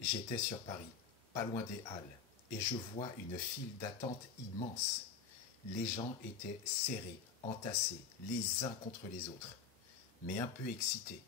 J'étais sur Paris, pas loin des Halles, et je vois une file d'attente immense. Les gens étaient serrés, entassés, les uns contre les autres, mais un peu excités.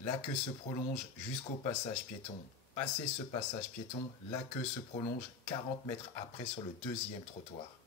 La queue se prolonge jusqu'au passage piéton. Passé ce passage piéton, la queue se prolonge 40 mètres après sur le deuxième trottoir.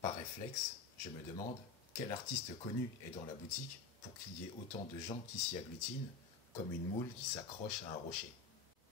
Par réflexe, je me demande quel artiste connu est dans la boutique pour qu'il y ait autant de gens qui s'y agglutinent comme une moule qui s'accroche à un rocher.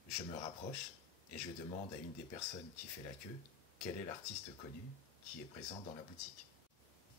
Je me rapproche et je demande à une des personnes qui fait la queue quel est l'artiste connu qui est présent dans la boutique.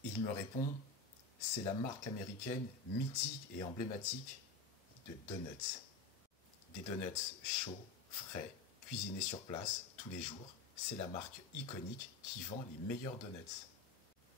Il me répond c'est la marque américaine mythique et emblématique de donuts. Des donuts chauds, frais, cuisinés sur place tous les jours. C'est la marque iconique qui vend les meilleurs donuts.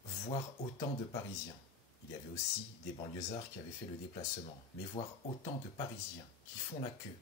Voir autant de Parisiens, il y avait aussi des banlieusards qui avaient fait le déplacement, mais voir autant de Parisiens qui font la queue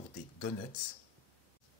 pour des donuts,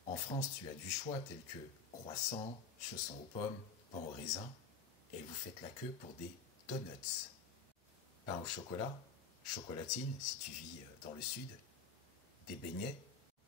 en France tu as du choix tel que croissant, chaussons aux pommes, pain au raisin, et vous faites la queue pour des donuts. Pain au chocolat, chocolatine si tu vis euh, dans le sud, des beignets.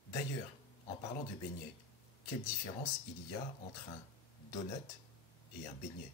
D'ailleurs, en parlant de beignets, quelle différence il y a entre un donut et un beignet?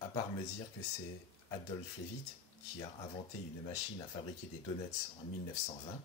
À part me dire que c'est Adolf Levitt qui a inventé une machine à fabriquer des donuts en 1920,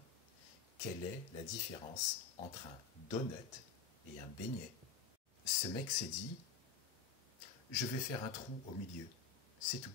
quelle est la différence entre un donut et un beignet? Ce mec s'est dit, je vais faire un trou au milieu, c'est tout.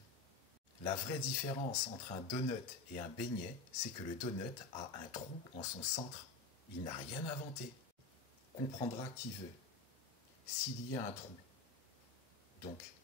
La vraie différence entre un donut et un beignet, c'est que le donut a un trou en son centre. Il n'a rien inventé. Comprendra qui veut. S'il y a un trou, donc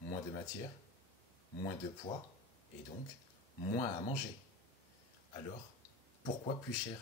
moins de matière, moins de poids, et donc moins à manger. Pourquoi plus cher?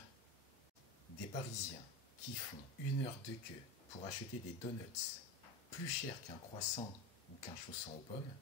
Des Parisiens qui font une heure de queue pour acheter des donuts plus chers qu'un croissant ou qu'un chausson aux pommes,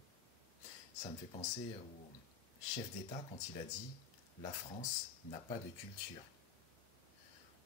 ça me fait penser au chef d'État quand il a dit La France n'a pas de culture.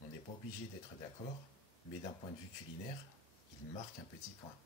On n'est pas obligé d'être d'accord, mais d'un point de vue culinaire, il marque un petit point.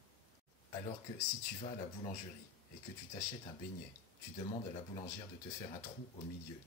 Alors que si tu vas à la boulangerie et que tu t'achètes un beignet, tu demandes à la boulangère de te faire un trou au milieu.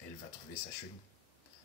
Elle va trouver ça chelou.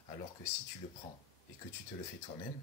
Alors que si tu le prends et que tu te le fais toi-même,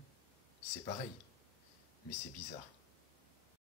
c'est pareil. Mais c'est bizarre.